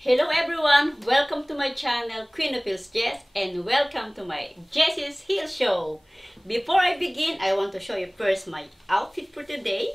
Hello everyone, welcome to my channel Queen of Heels Jess and welcome to my Jess's Heel Show. Before I begin, I want to show you first my outfit for today.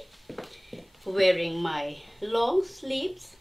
Wearing my long sleeves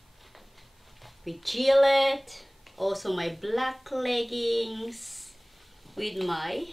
with Gillette, also my black leggings with my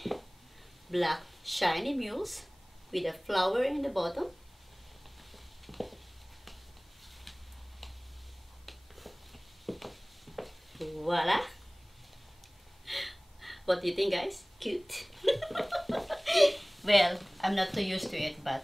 black shiny mules with a flower in the bottom voila what do you think guys? Cute. Well i'm not too used to it but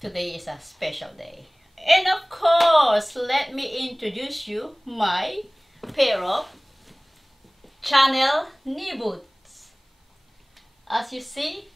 today is a special day. And of course let me introduce you my pair of Chanel knee boots. As you see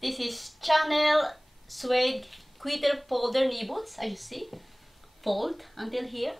this is Chanel suede quitter folder knee boots as you see. Fold until here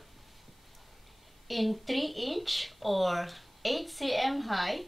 in 3 inch or 8 cm high.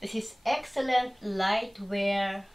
This is excellent light wear.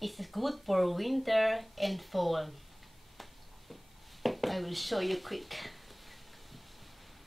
It's good for winter and fall. I will show you quick.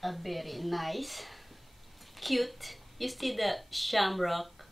A very nice, cute. You see the shamrock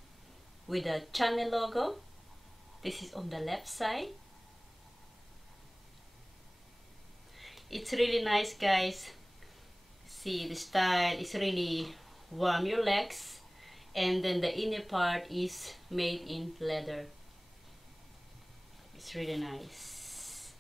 with the Chanel logo. This is on the left side. It's really nice guys see the style is really warm your legs and then the inner part is made in leather. It's really nice.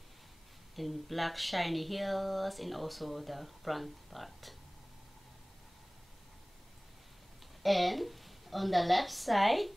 In black shiny heels and also the front part. And on the left side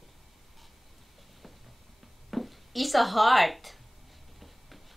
is a heart.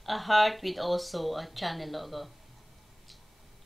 A heart with also a Chanel logo.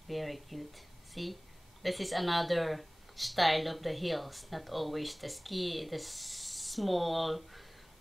Very cute see this is another style of the heels not always the ski the small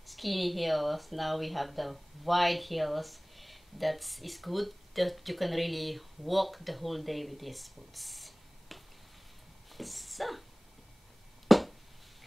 skinny heels now we have the wide heels that's is good that you can really walk the whole day with these boots. So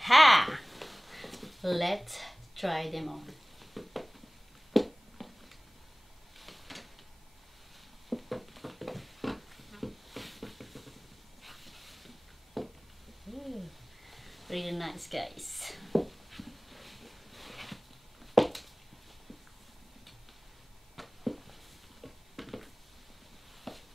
ha! Let's try them on really nice guys.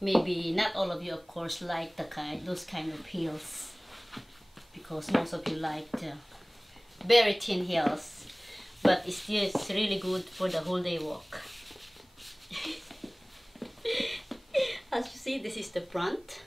Maybe not all of you of course like the kind those kind of heels. Because most of you like the very thin heels. But it's just really good for the whole day walk. As you see this is the front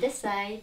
this side.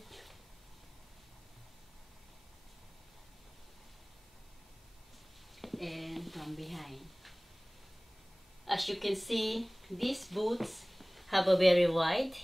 And from behind. As you can see these boots have a very wide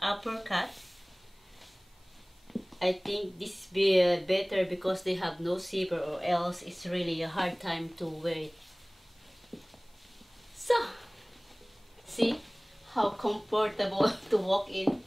upper cut I think this be uh, better because they have no zipper or else it's really a hard time to wear it. So see how comfortable to walk in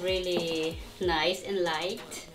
really nice and light.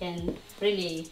And really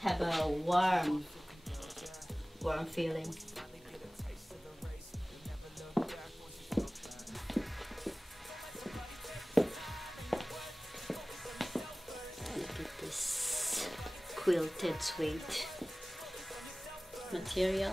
have a warm warm feeling. At this quilted suede material.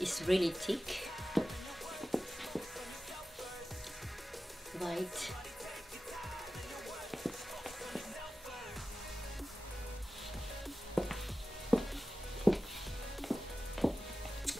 Is really thick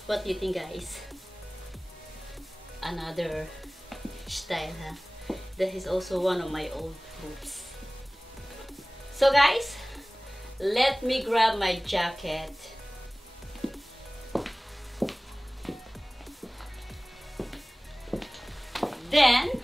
What do you think guys? Another style huh? That is also one of my old boots. So guys, let me grab my jacket. Then,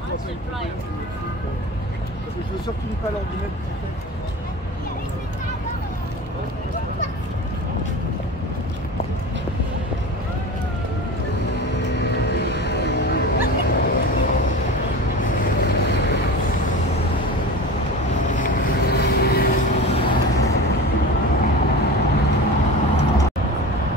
Parce que je veux surtout pas l'ordinateur.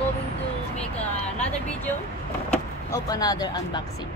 going to make another video of another unboxing.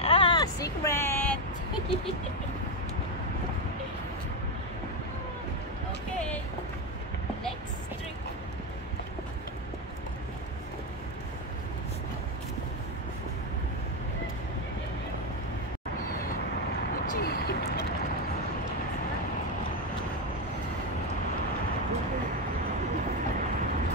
Ah, secret!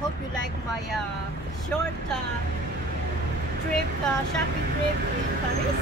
hope you like my uh, short uh, trip, uh, shopping trip in Paris.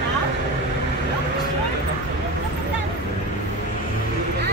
Now, short. Look at that. Ah.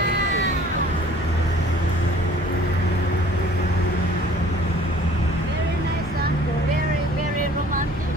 Very nice, huh? Very, very romantic.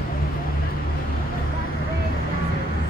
That way, guys.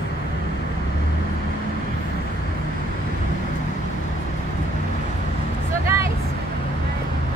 So guys,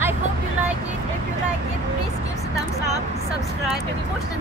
I hope you like it. If you like it, please give a thumbs up, subscribe, and push the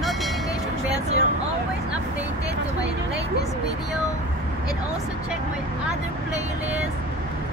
you're always updated to my latest video. And also check my other playlist.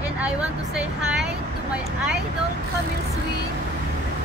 And I want to say hi to my idol coming sweet,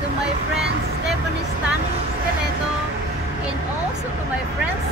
to my friend Stephanie Stanley Stiletto, and also to my friends'